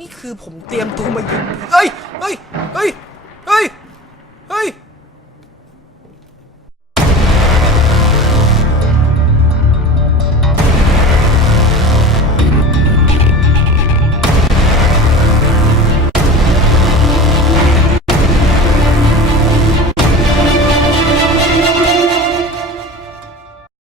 นี่คือผมเตรียมตัวมายิงเฮ้ย เฮ้ย เฮ้ย เฮ้ย เฮ้ย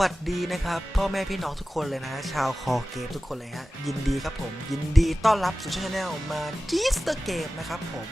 วัสดีนะครับ พ่อแม่พี่น้องทุกคนเลยนะ ชาวคอเกมทุกคนเลยฮะยินดีครับผม ยินดีต้อนรับสู่ช่องชาแนลมาจีสเตอร์เกมนะครับผม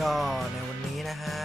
ก็ในวันนี้นะฮะ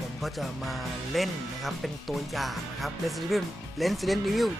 ผมก็จะมาเล่นนะครับ เป็นตัวอย่างนะครับ Resident Evil Resident Evil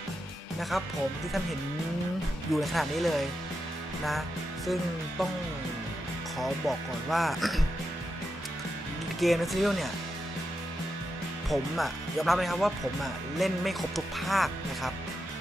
7 นะครับผมที่ท่านเห็นอยู่ในขณะนี้เลยนะ ซึ่งต้องขอบอกก่อนว่า เกม Resident Evil เนี่ย ผมอะยอมรับเลยครับว่าผมอะเล่นไม่ครบทุกภาคนะครับ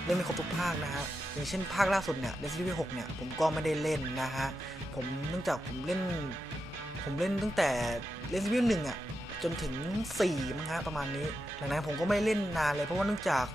เล่นไม่ครบทุกภาคนะฮะอย่างเช่นภาคล่าสุดเนี่ย Resident Evil 6 เนี่ยผมก็ไม่ได้เล่นนะฮะผมเนื่องจากผมเล่น ผมเล่นตั้งแต่ Resident Evil 1อะจนถึง4มั้งฮะประมาณนี้ดังนั้นผมก็ไม่เล่นนานเลยเพราะว่าเนื่องจาก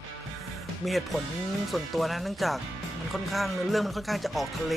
มีเหตุผลส่วนตัวนะเนื่องจากมันค่อนข้างเนื้อเรื่องมันค่อนข้างจะออกทะเล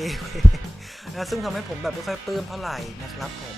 นะซึ่งทำให้ผมแบบไม่ค่อยปลื้มเท่าไหร่นะครับผม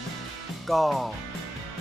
ก็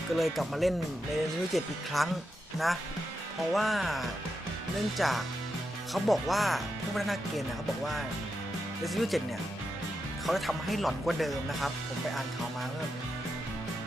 ก็เลยกลับมาเล่นใน Resident Evil 7อีกครั้งนะ เพราะว่าเนื่องจากเขาบอกว่าผู้พัฒนาเกมเนี่ยเขาบอกว่า Resident Evil 7เนี่ยเขาจะทำให้หลอนกว่าเดิมนะครับ ผมไปอ่านข่าวมาว่า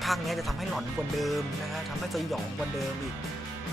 ภาคเนี้ยจะทำให้หลอนกว่าเดิมนะฮะทำให้สยองกว่าเดิมอีก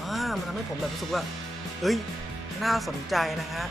อ่ามันทำให้ผมแบบรู้สึกว่าเอ้ยน่าสนใจนะฮะ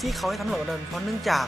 ที่เขาให้ทำให้หลอนกว่าเดิมเพราะเนื่องจาก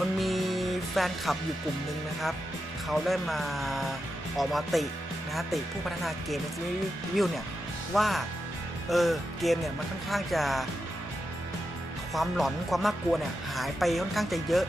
มันมีแฟนคลับอยู่กลุ่มหนึ่งนะครับ เขาได้มา ออกมาตินะฮะติผู้พัฒนาเกม Resident Evil เนี่ยว่าเออเกมเนี่ยมันค่อนข้างจะ ความหลอนความน่ากลัวเนี่ยหายไปค่อนข้างจะเยอะ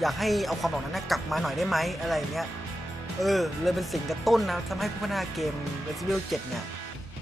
อยากให้เอาความหลอนนั้นนะกลับมาหน่อยได้ไหมอะไรเงี้ยเออเลยเป็นสิ่งกระตุ้นนะทำให้ผู้พัฒนาเกม Resident Evil 7 เนี่ย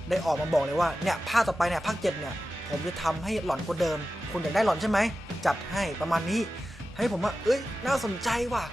ได้ออกมาบอกเลยว่าเนี่ยภาคต่อไปเนี่ยภาค 7 เนี่ย ผมจะทำให้หลอนกว่าเดิม คุณอยากได้หลอนใช่ไหม จัดให้ประมาณนี้ ให้ผมว่าเอ้ย น่าสนใจว่ะ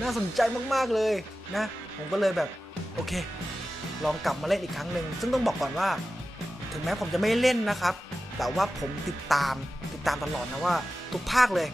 น่าสนใจมากๆเลยนะ ผมก็เลยแบบโอเค ลองกลับมาเล่นอีกครั้งหนึ่งซึ่งต้องบอกก่อนว่า ถึงแม้ผมจะไม่เล่นนะครับ แต่ว่าผมติดตามติดตามตลอดนะว่า ทุกภาคเลย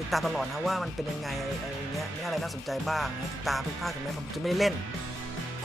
ติดตามตลอดนะว่ามันเป็นยังไงอะไรอะไรเงี้ยมีอะไรน่าสนใจบ้างติดตามทุกภาคถึงแม้ผมจะไม่เล่น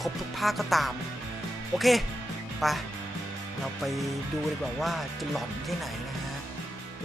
ครบทุกภาคก็ตาม โอเคไปเราไปดูดีกว่าว่าจะหลอนที่ไหนนะฮะ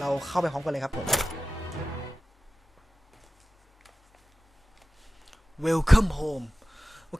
เราเข้าไปพร้อมกันเลยครับผม Welcome home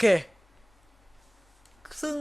เค ซึ่ง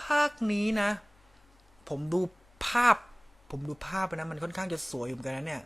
ภาคนี้นะ ผมดูภาพ ผมดูภาพไปนะ มันค่อนข้างจะสวยอยู่เหมือนกันนะเนี่ย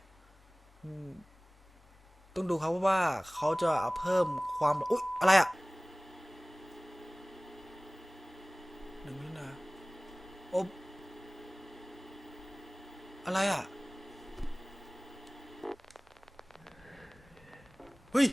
ต้องดูครับว่าเขาจะเอาเพิ่มความอุ๊ย อะไรอะหนึ่งนี่นะโอบอะไรอะเฮ้ย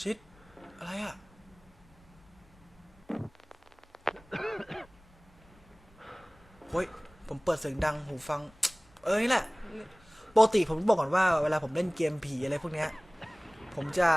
ชิด อะไรอะเฮ้ย ผมเปิดเสียงดังหูฟัง เออนี่แหละปกติผมบอกก่อนว่าเวลาผมเล่นเกมผีอะไรพวกเนี้ย ผมจะ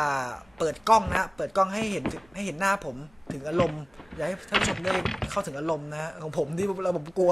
เปิดกล้องนะ เปิดกล้องให้เห็นให้เห็นหน้าผมถึงอารมณ์อยากให้ท่านผู้ชมได้เข้าถึงอารมณ์นะของผมที่เราผมกลัว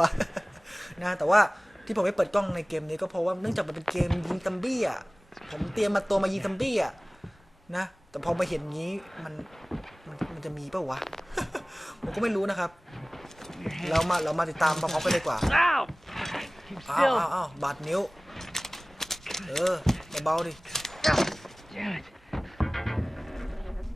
นะแต่ว่าที่ผมไม่เปิดกล้องในเกมนี้ก็เพราะว่าเนื่องจากมันเป็นเกมยิงตัมบี้อะผมเตรียมมาตัวมายิงตัมบี้อะนะ แต่พอมาเห็นงี้มันมันมันจะมีเปล่าวะ ผมก็ไม่รู้นะครับ เรามาเรามาติดตามพร้อมๆกันเลยดีกว่า Ow! อ้าวอ้าวอ้าวบาดนิ้ว เออเบาๆดิ Damn it.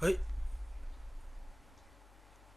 เฮ้ย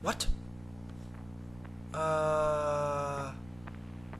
what เอ่อ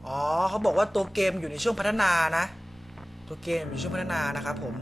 อ๋อ เขาบอกว่าตัวเกมอยู่ในช่วงพัฒนานะ ตัวเกมอยู่ในช่วงพัฒนานะครับผม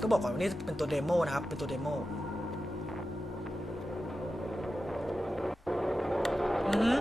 ก็บอกก่อนว่านี่เป็นตัวเดโมนะครับ เป็นตัวเดโมอือฮึ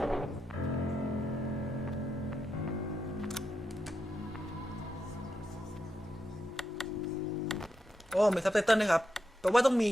โอ้มีซับไตเติลด้วยครับแปลว่าต้องมี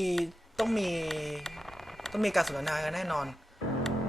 ต้องมีต้องมีการสนทนากันแน่นอน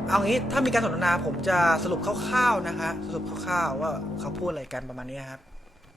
เอางี้ถ้ามีการสนทนาผมจะสรุปคร่าวๆนะคะ สรุปคร่าวๆว่าเขาพูดอะไรกันประมาณนี้นครับ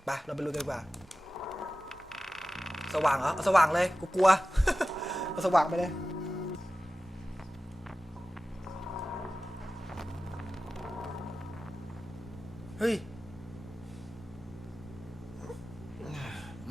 ไปเราไปดูกันดีกว่า สว่างเหรอเอาสว่างเลยกูกลัว เอาสว่างไปเลยเฮ้ย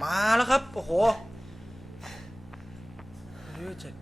มาแล้วครับ โอ้โหเฮ้ยเจ็ด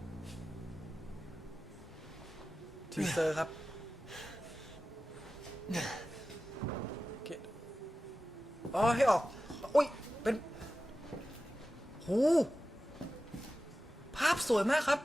ทีเซอร์ครับโอเคอ๋อให้ออก หูภาพสวยมากครับ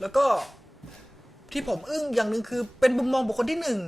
แล้วก็ที่ผมอึ้งอย่างหนึ่งคือเป็นมุมมองบุคคลที่หนึ่ง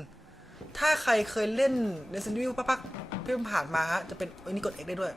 ถ้าใครเคยเล่น Resident Evil พักๆเพิ่งผ่านมาฮะ จะเป็นอ้ยนี่กด X ได้ด้วย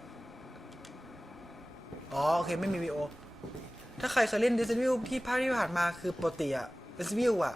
อ๋อ โอเค ไม่มี VO ถ้าใครเคยเล่น Resident Evil ที่ภาคที่ผ่านมาคือปกติอะ Resident Evil อะ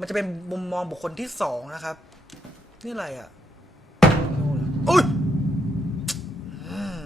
มันจะเป็นมุมมองบุคคลที่สองนะครับ นี่อะไรอะอุ้ยอืม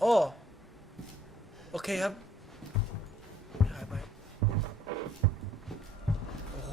โอ้โอเคครับหายไปโอ้โห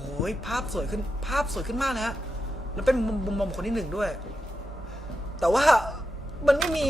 ภาพสวยขึ้นภาพสวยขึ้นมากนะฮะแล้วเป็นมุมมุมมองคนที่หนึ่งด้วย แต่ว่ามันไม่มี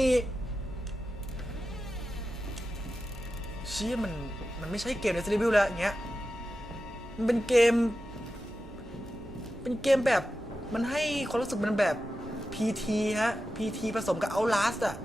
ชี่ยมันมันไม่ใช่เกม Resident Evil แล้วอย่างเงี้ยมันเป็นเกม เป็นเกมแบบมันให้ความรู้สึกมันแบบ PT ฮะ PT ผสมกับ Outlast อะ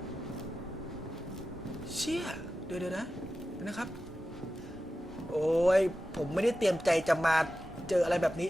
เชี่ยเดี๋ยวเดี๋ยวนะเดี๋ยวนะครับ โอ้ยผมไม่ได้เตรียมใจจะมาเจออะไรแบบนี้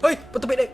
เฮ้ยประตูปิดเอง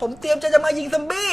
ผมเตรียมใจจะมายิงซอมบี้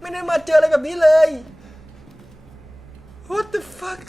ไม่ได้มาเจออะไรแบบนี้เลย What the fuck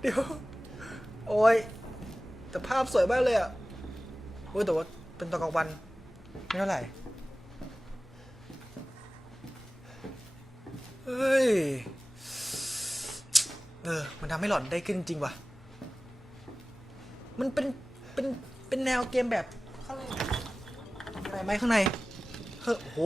เดี๋ยว โอ้ยแต่ภาพสวยมากเลยอะโอ้ยแต่ว่าเป็นตอนกลางวัน ไม่เท่าไหร่ เฮ้ย เออ มันทำให้หลอนได้ขึ้นจริงว่ะ มันเป็น เป็น เป็นแนวเกมแบบข้างอะไรไหมข้างใน เฮ้ยโห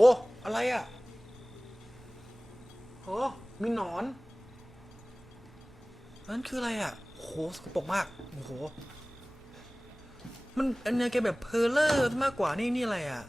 อะไรอะโห มีหนอนนั่นคืออะไรอะ โห สกปรกมาก โอ้โห มันอันเนี้ยเกมแบบเพลเลอร์มากกว่า นี่นี่อะไรอะ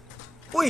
อุ้ย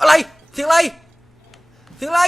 อะไร เสียงอะไร เสียงอะไร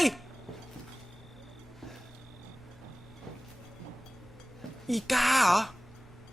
อีกาเหรอ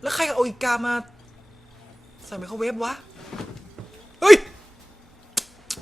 แล้วใครเอาอีกามา ใส่ไมโครเวฟวะ เฮ้ย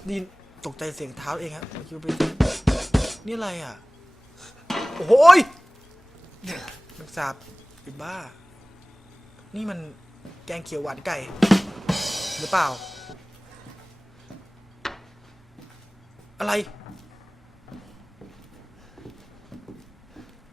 ดีนตกใจเสียงเท้าเองครับคิว่าเป็นนี่อะไรอะ โอ้ยมันสาบปิดบ้า นี่มันแกงเขียวหวานไก่ หรือเปล่า อะไร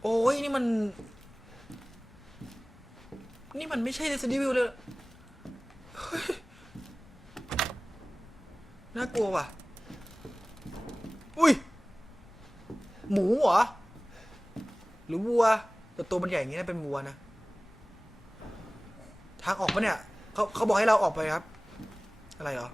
โอ้ยนี่มัน นี่มันไม่ใช่ Resident Evil เลยน่ากลัวว่ะ อุ้ย หมูเหรอ หรือวัว แต่ตัวมันใหญ่อย่างนี้นะเป็นวัวนะ ทางออกปะเนี่ยเขาเขาบอกให้เราออกไปครับ อะไรเหรอ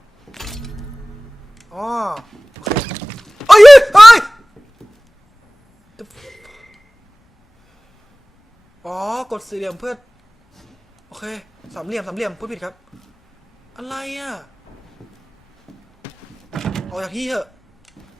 อ๋อ โอเคเอ้ยเอ้ยอ๋อ กดสี่เหลี่ยมเพื่อ เคสามเหลี่ยมสามเหลี่ยมพูดผิดครับ อะไรอะออกจากที่เถอะ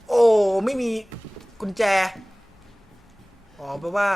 โอ้ไม่มีกุญแจ อ๋อแปลว่า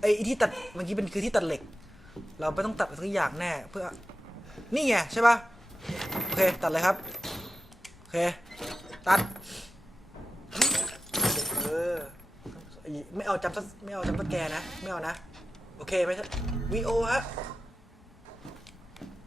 ไอ้ที่ตัดเมื่อกี้เป็นคือที่ตัดเหล็ก เราไม่ต้องตัดสักอย่างแน่เพื่อ นี่ไงใช่ปะโอเคตัดเลยครับ โอเค ตัดเออไม่เอาจำสักไม่เอาจำสักแกนะ ไม่เอานะ อเคไหมครับวีโอฮะ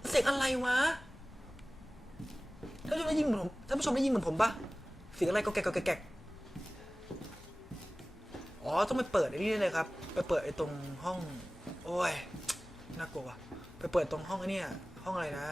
เสียงอะไรวะท่านผู้ชมได้ยินเหมือนผมท่านผู้ชมได้ยินเหมือนผมปะเสียงอะไรก็แกกก็แกกอ๋อต้องไปเปิดไอ้นี่เลยครับ ไปเปิดไอ้ตรงห้อง โอ้ยน่ากลัวว่ะไปเปิดตรงห้องไอ้นี่ห้องอะไรนะ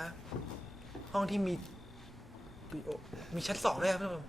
ห้องที่มีมีชั้นสองด้วยครับท่านผู้ชม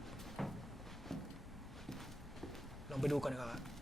ลองไปดูก่อนดีกว่า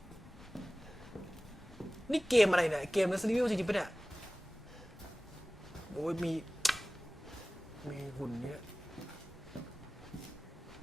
นี่เกมอะไรเนี่ย เกม Resident Evil จริงๆปะเนี่ยโอ้ยมี มีหุ่นเนี่ย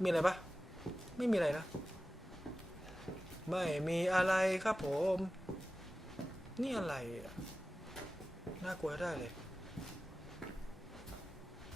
มีอะไรปะไม่มีอะไรนะ ไม่มีอะไรครับผม นี่อะไรอะน่ากลัวได้เลย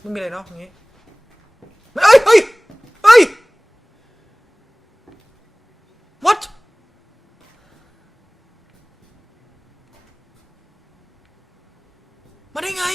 ไม่มีอะไรเนาะอย่างงี้เฮ้ยเฮ้ยเฮ้ย what มา ได้ไง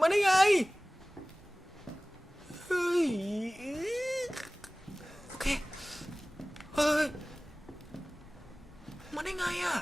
มาได้ไง เฮ้ย โอเค เฮ้ย มาได้ไงอะ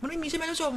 มันไม่มีใช่ไหมท่านผู้ชม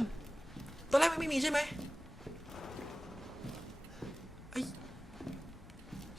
ตอนแรกมันไม่มีใช่ไหมไอ้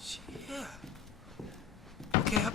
เชี่ยโอเคครับ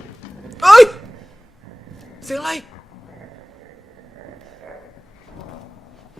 เอ้ย เสียงอะไร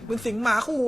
เป็นเสียงหมาขู่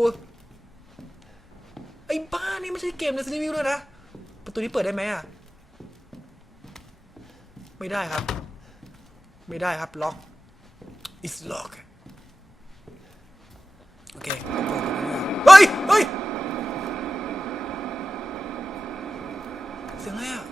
ไอ้บ้านี่ไม่ใช่เกมในซีรีส์ด้วยนะ ประตูนี้เปิดได้ไหมอะ ไม่ได้ครับ ไม่ได้ครับล็อก is lock โอเคเฮ้ยเฮ้ยเสียงอะไรอะ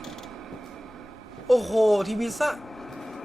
โอ้โห ทีวีซะ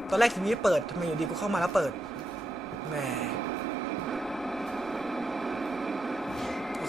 ตอนแรกทีวีเปิดทำไมอยู่ดีกูเข้ามาแล้วเปิดแหม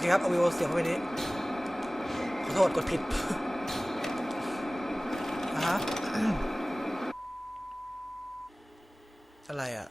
เคครับ เอาวิวเสียงเข้าไปนี้ ขอโทษ กดผิด อะฮะ อะไรอ่ะ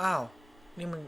อ้าว นี่มัน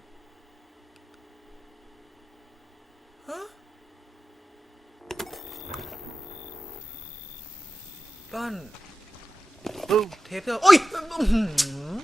ฮะบ้าน Boo. เทปเตอร์โอ้ยอื้อหือ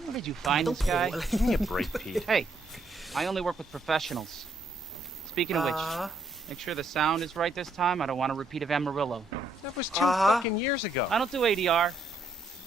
Where did you find Don't this guy? pull. Give me a break, Pete. Hey, I only work with professionals. Speaking of which, อ่า make sure the sound is right this time. I don't want a repeat of Amarillo. That was 2 Uh-huh. fucking years ago. I don't do ADR.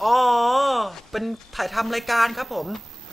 อ๋อ เป็นถ่ายทำรายการครับผม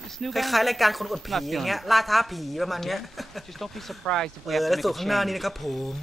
This new คล้าย guy. ๆรายการคนอดผีอย่างเงี้ยล่าท้าผีประมาณเนี้ย Just don't be surprised if เอ we อ have และ to ส่วน make ข้าง a หน้านี้ change. นะครับผม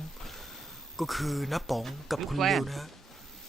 ก็คือน้าป๋องกับ New คุณ plan. ลิวนะฮะ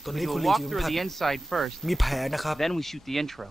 ตอน We นี้ do คุณ a ลิว walk อยู่ through พัก the inside first, มีแผนนะครับ then we shoot the intro.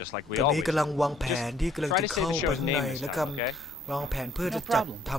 Just like ต we อนนี้ always กำลังวางแผน Just ที่กำลัง try จะ to say เข้า the ไป show's ข้างใน name this และก time, okay? ำวางแผนเพื่อ No จะจัด problem. ท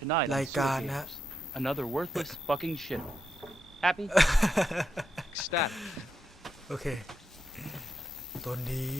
Tonight on Like, Sewer uh, Games, na- another worthless fucking shit. Happy? ำ ecstatic. โอเค ตอนนี้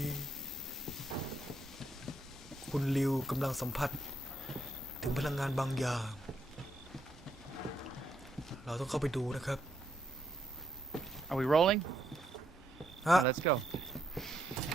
คุณลิวกำลังสัมผัส ถึงพลังงานบางอย่าง เราต้องเข้าไปดูนะครับ Are we rolling? ฮะ Yeah, let's go.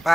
ไป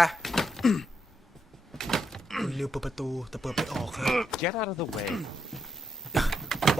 คุณลิวเปิดประตูแต่เปิดไม่ออกครับ Get out of the way.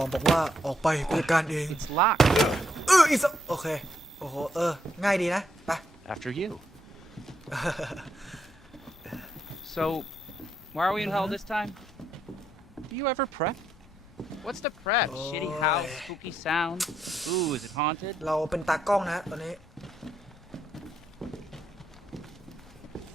บอมบอกว่าออกไปกูจัดการเอง It's locked. เอออีกสักโอเค โอ้โห เออ ง่ายดีนะ ไป After you. So, why are we in hell Mm-hmm. this time? Do you ever prep? What's the prep? Shitty house, Oi. spooky sounds. Ooh, is it haunted? เราเป็นตากล้องนะตอนนี้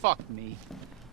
Fuck me.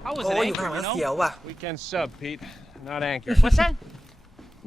I was โอ้ an อยู่ข้าง anchor, หลัง you แล้วเสียว know? ว่ะ Weekend sub, Pete. Not anchor. What's that?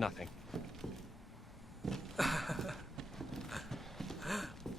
Nothing.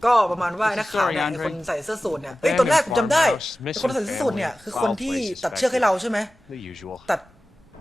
ก็ประมาณว่านักข่าวเนี่ย Sorry, ไอ้ Andre. คนใส่เสื้อสูทเนี่ยเอ้ยตอนแรกผมจำได้ Farmhouse, ไอ้คนใส่เสื้อสูทเนี่ย missing คือคนที่ family, ตัดเชือกให้เราใช่ไหม The usual. ตัด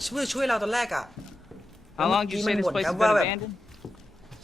ช่วยช่วยเราตอนแรกอะ How long did you say this place has been abandoned?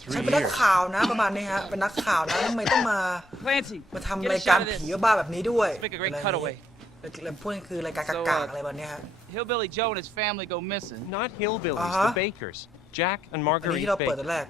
ฉัน Three เป็นนัก years. ข่าวนะประมาณนี้ฮะเป็นนักข่าวนะทำไมต้องมา Clancy, มา get ทำ a รายการ shot of ผี this. บ้าๆแบบนี้ด้วย Let's make a great อะไรอย่าง cutaway. งี้แล้วพวกนี้คือรายการ So, กา uh, กๆอะไรแบบเนี้ยฮะ Hillbilly Joe and his family go missing. Not hillbillies, Uh-huh. the bakers. Jack and อันนี้ Marguerite ที่เราเปิด Baker. ตอนแรก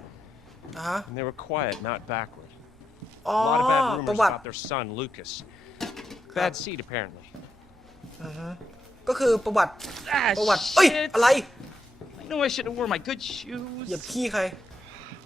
อะฮะ And they were quiet, not backward. อ๋อ A lot of bad ประ rumors วัติ about their son, Lucas. Bad seed, apparently. ก็คือประวัติ Ah, ประวัติ เอ้ย shit. อะไร I knew I should have worn my good เหยียบ shoes. ขี้ใคร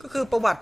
ก็คือประวัติ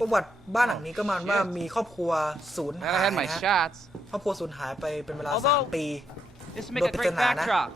ประวัติบ้านหลังนี้ก็ประมาณว่ามีครอบครัวศูนย์หา I ย had my นะ shots. ครอบครัวสูญหายไปเป็นเวลา Although- สามปี This would make a Look at great the nana. backdrop.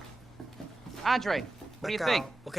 Andre, what do you แบ็คกราว think? ด์โอเค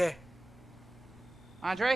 Andre?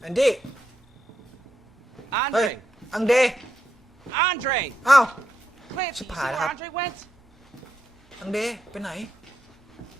แอนดี้เฮ้ย Andre? อังเด Andre! อ้าว Clancy, you see Chipahara. where Andre went? อังเด ไปไหน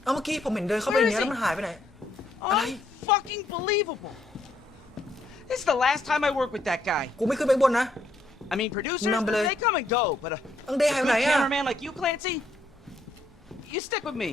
เอ้าเมื่อกี้ผมเห็นเดินเข้าไปในนี้ Where is he? แล้วมันหายไปไหน Alright. Unfucking believable. This is the last time I work with that guy. กูไม่ขึ้นไปข้างบนนะ I mean, producers, Number eight. they come and go, but a, อังเด a หายไป good ไหนอะ cameraman like you, Clancy, you stick with me.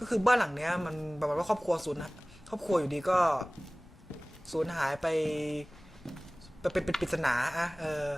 ก็คือบ้านหลังเนี้ยมันประมาณว่าครอบครัวสูญครอบครัวอยู่ดีก็ สูญหายไปไปเป็นเป็นปริศนาอะเออ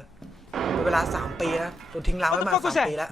เป็นเวลาสามปีนะโดนทิ้งร้างไว้ What มา the fuck was สาม that? ปีแล้ว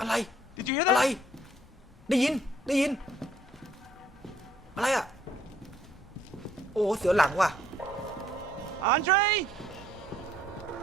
อะไร Did you hear อะไร that? ได้ยิน ได้ยิน อะไรอะ โอ้ เสียวหลังว่ะ Andre?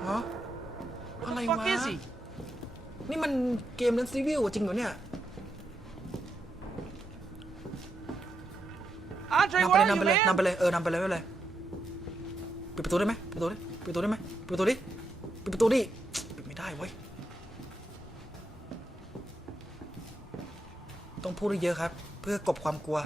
ฮะ Where อะไร the วะ fuck is he? นี่มันเกม Resident Evil จริงเหรอเนี่ย Andre, นำไป where เลย are นำ you, ไปเลย man? นำไปเลย เออนำไปเลยไม่เป็นไร ปิดประตูได้ไหมปิดประตูดิปิดประตูได้ไหมปิดประตูดิปิดประตูดิปิดไม่ได้เว้ยต้องพูดเยอะๆครับ เพื่อกลบความกลัว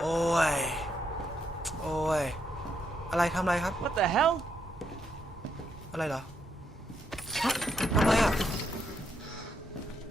โอ้ย โอ้ย อะไรทำอะไรครับ What the hell? อะไรเหรอฮะทำอะไรอะ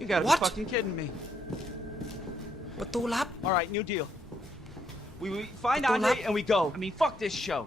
You gotta What? be fucking kidding me. ประตูลับ All right, new deal. We, we find Ito Andre na. and we go. I mean, fuck this show.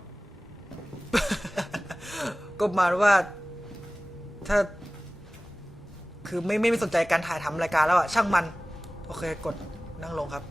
ก็หมายว่า ถ้า คือไม่ไม่ไม่สนใจการถ่ายทำรายการแล้วอะช่างมัน โอเคกดนั่งลงครับ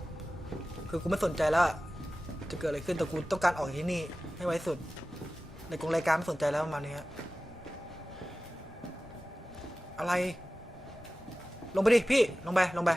คือกูไม่สนใจแล้วอะจะเกิดอะไรขึ้นแต่กูต้องการออกจากที่นี่ ให้ไวที่สุด ในกองรายการไม่สนใจแล้วประมาณนี้ฮะอะไร ลงไปดิพี่ลงไปลงไป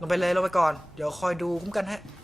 ลงไปเลยลงไปก่อน เดี๋ยวคอยดูคุ้มกันฮะหึหึ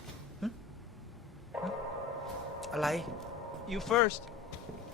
อะไร You first.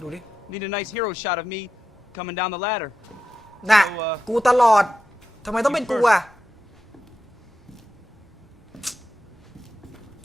ดูดิ Need a nice hero shot of me coming down the ladder. น่ะ เอาเอ่อกูตลอดทำไมต้องเป็นกูอะ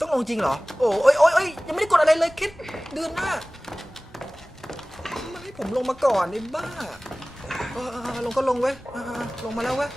ต้องลงจริงเหรอ โอ้ยโอ้ยโอ้ยโอ้ยยังไม่ได้กดอะไรเลยคิดเดือนหน้ามันให้ผมลงมาก่อนไอ้บ้าเออเออเออลงก็ลงเว้ยเออเออลงมาแล้วเว้ย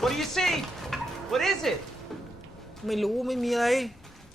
What do you see? What is it? ไม่รู้ไม่มีอะไร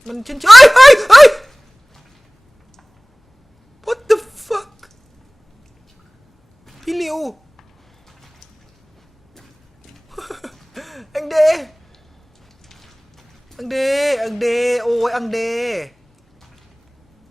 มันเช่นเฮ้ยเฮ้ยเฮ้ย What the fuck พี่ลิ วอังเด อังเด อังเด โอ้ยอังเด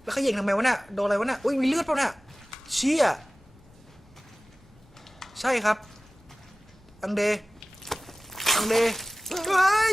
แล้วเขาเย่งทำไมวะเนี่ยโดนอะไรวะเนี่ยอุ้ยมีเลือดเปล่าเนี่ยเชี่ยใช่ครับ อังเด อังเดเฮ้ย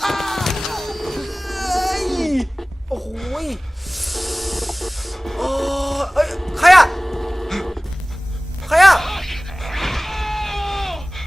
เฮ้ยโอ้โหโอ้เอ้ย ใครอะใครอะ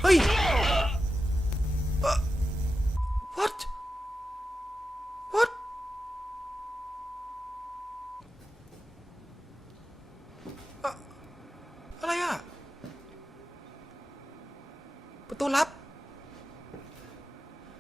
เฮ้ยเอ่อ what what อะอะไรอะประตูลับ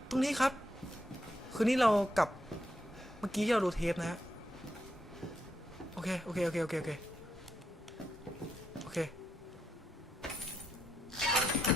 ตรงนี้ครับ คืนนี้เรากลับเมื่อกี้ที่เราดูเทปนะฮะโอเค โอเค โอเค โอเค โอเค โอเค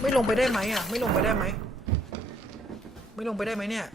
ไม่ลงไปได้ไหมอะ ไม่ลงไปได้ไหม ไม่ลงไปได้ไหมเนี่ย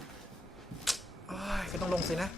อ้ายก็ต้องลงสินะ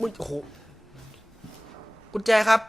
อุ้ยโอ้โห กุญแจครับ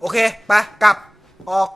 โอเค ไป กลับ ออก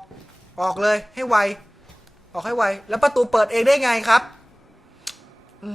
ออกเลย ให้ไว ออกให้ไว แล้วประตูเปิดเองได้ไงครับ อื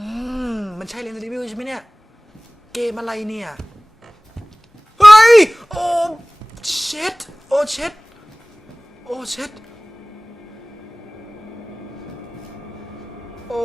ม มันใช่เลนส์รีวิวใช่ไหมเนี่ย เกมอะไรเนี่ย เฮ้ย โอ้เช็ดโอ้เช็ดโอ้เช็ดโอ้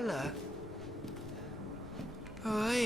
านเหรอ เฮ้ย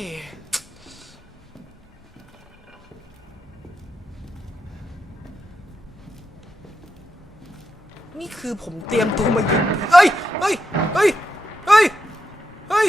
นี่คือผมเตรียมตัวมายิงเฮ้ย เฮ้ย เฮ้ย เฮ้ย เฮ้ย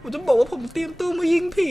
ผมจะบอกว่าผมเตรียมตัวมายิงผี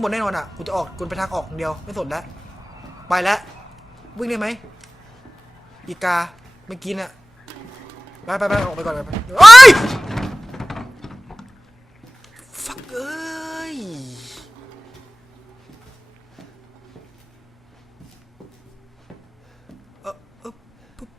นบนแน่นอนอะกูจะออกกูไปทางออกเดียวไม่สนแล้วไปแล้ววิ่งได้ไหมอีกาไม่กินอะไปไปไปออกไปก่อนไปไปเฮ้ยฟักเอ้ยเออออปุ๊บ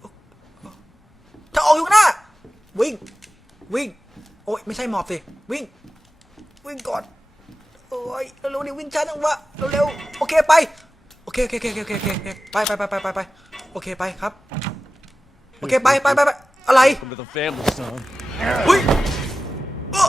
เออเออถ้าออกอยู่ข้างหน้าวิ่งวิ่งโอ้ยไม่ใช่หมอบสิวิ่งวิ่งก่อน อ้ยเร็วๆดิวิ่งช้าจังวะเร็วๆโอเคไปโอเคโอเคโอเคโอเคโอเคโอเคไปไปไปไปไปไปโอเคไปครับโอเคไปไปไปไปอะไร Welcome to the family, son. เฮ้ยเออ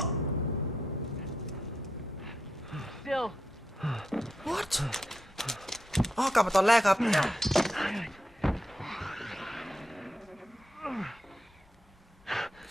Still. what อ๋อกลับมาตอนแรกครับ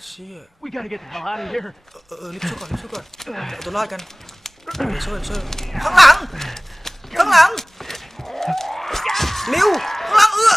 เชี่ย We gotta get the hell out of here. เออเออรีบช่วยก่อนรีบช่วยก่อนเอาตัวรอดกัน ช่วยช่วยข้างหลัง ข้างหลัง นิวข้างหลังเออ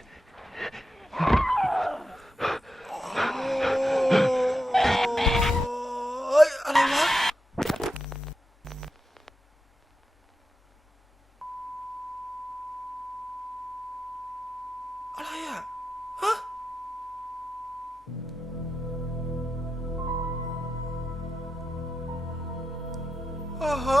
อ่าฮะ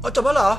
เอาจบแล้วเหรอ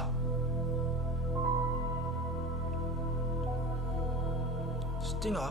จริงเหรอ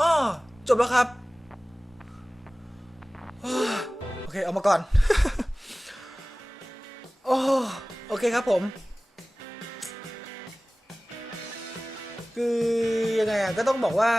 อ่าจบแล้วครับ โอเค เอามาก่อน โอ้โอเคครับผม คือยังไงอะ ก็ต้องบอกว่า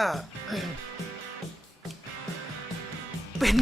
เป็น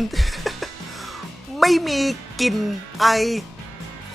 ไม่มีกลิ่นไอ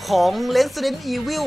ของ Resident Evil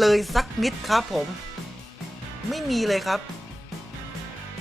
เลยสักนิดครับผม ไม่มีเลยครับ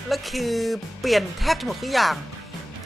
และคือเปลี่ยนแทบจะหมดทุกอย่าง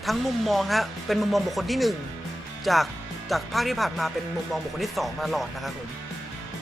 ทั้งมุมมองฮะ เป็นมุมมองบุคคลที่หนึ่งจากจากภาคที่ผ่านมาเป็นมุมมองบุคคลที่สองมาตลอดนะครับผม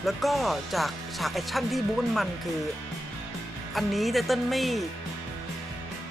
แล้วก็จากฉากแอคชั่นที่บู๊มันมันคือ อันนี้ไตเติ้ลไม่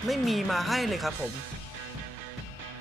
ไม่มีมาให้เลยครับผม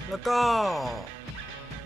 แล้วก็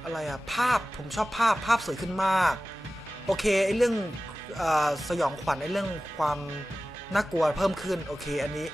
อะไรอะภาพผมชอบภาพภาพสวยขึ้นมาก โอเคไอเรื่องอสยองขวัญไอเรื่องความน่ากลัวเพิ่มขึ้นโอเค อันนี้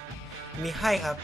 มีให้ครับ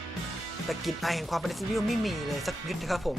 แต่กลิ่นไอแห่งความเป็นซีรีส์ไม่มีเลยสักนิดนะครับผม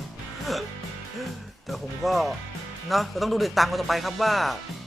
แต่ผมก็เนาะเราต้องดูติดตามกันต่อไปครับว่า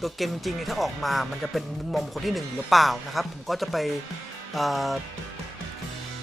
ตัวเกมจริงถ้าออกมามันจะเป็นมุมมองคนที่หนึ่งหรือเปล่านะครับ ผมก็จะไป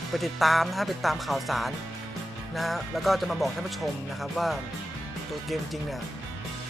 ไปติดตามนะฮะไปตามข่าวสาร นะฮะแล้วก็จะมาบอกท่านผู้ชมนะครับว่าตัวเกมจริงเนี่ย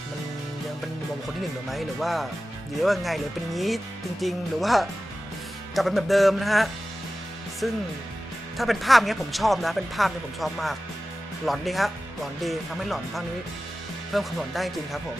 มันยังเป็นมุมมองคนที่หนึ่งหรือไหมหรือว่าหรือว่าไงหรือเป็นงี้จริง ๆ หรือว่ากลับเป็นแบบเดิมนะฮะซึ่งถ้าเป็นภาพเนี้ยผมชอบนะ เป็นภาพเนี้ยผมชอบมาก หลอนดีครับหลอนดีทำให้หลอนภาคนี้ เพิ่มความหลอนได้จริงครับผม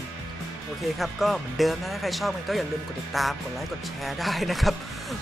โอเคครับก็เหมือนเดิมนะใครชอบมันก็อย่าลืมกดติดตามกดไลค์กดแชร์ได้นะครับ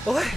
โอ้ย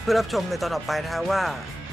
เพื่อรับชมในตอนต่อไปนะฮะว่า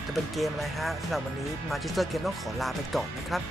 จะเป็นเกมอะไรฮะสำหรับวันนี้มาชิสเตอร์เกมต้องขอลาไปก่อนนะครับ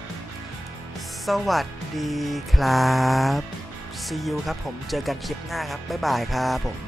สวัสดีครับ see you ครับผมเจอกันคลิปหน้าครับ บ๊ายบายครับผม